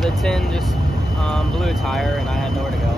the 10 just um, blew a tire and I had nowhere to go.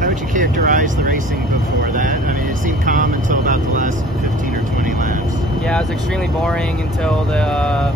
How would you characterize the racing before that? I mean, it seemed calm until about the last 15 or 20 laps. Yeah, it was extremely boring until the uh,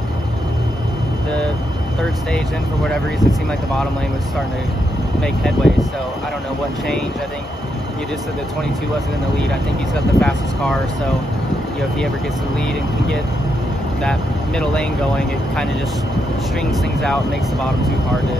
the third stage. Then, for whatever reason, it seemed like the bottom lane was starting to make headway. So I don't know what changed. I think you just said the 22 wasn't in the lead. I think he's got the fastest car. So you know, if he ever gets the lead and can get that middle lane going, it kind of just strings things out makes the bottom too hard to.